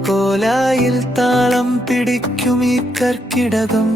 താക്കോലായിൽ താളം പിടിക്കും ഈ കർക്കിടകം.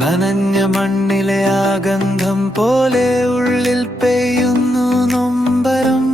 നനഞ്ഞ മണ്ണിലെ ആഗന്ധം പോലെ ഉള്ളിൽ പെയ്യുന്നു നൊമ്പരം.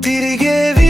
തിരികെ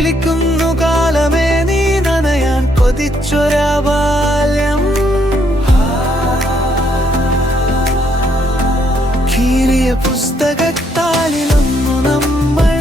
കീറിയ പുസ്തകത്താലിലൊന്നു നമ്മൾ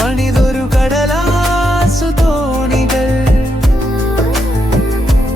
പണിതൊരു കടലാസു തോണികൾ.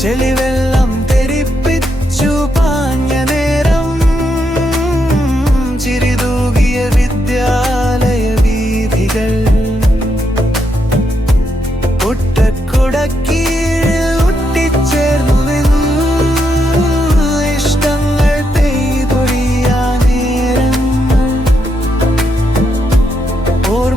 ചെളിവെള്ളം തെരിപ്പിച്ചു പാഞ്ഞ നേരം ചിരിതൂകിയ വിദ്യാലയ വീതികൾ ഒട്ടക്കുടക്കീഴിൽ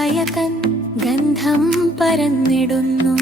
തൻ ഗന്ധം പരന്നിടുന്നു.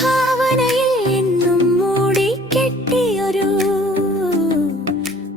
ഭാവനയിൽ എന്നും മൂടി കെട്ടിയൊരു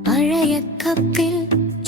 പഴയ കപ്പിൽ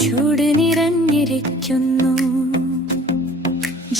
ചൂട് നിറഞ്ഞിരിക്കുന്നു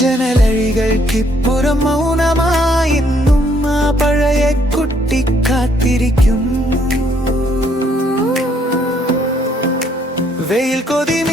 ജനലഴികൾക്കിപ്പുറം മൗനമായി ഇന്നും ആ പഴയ കുട്ടി കാത്തിരിക്കുന്നു. വെയിൽ കൊതി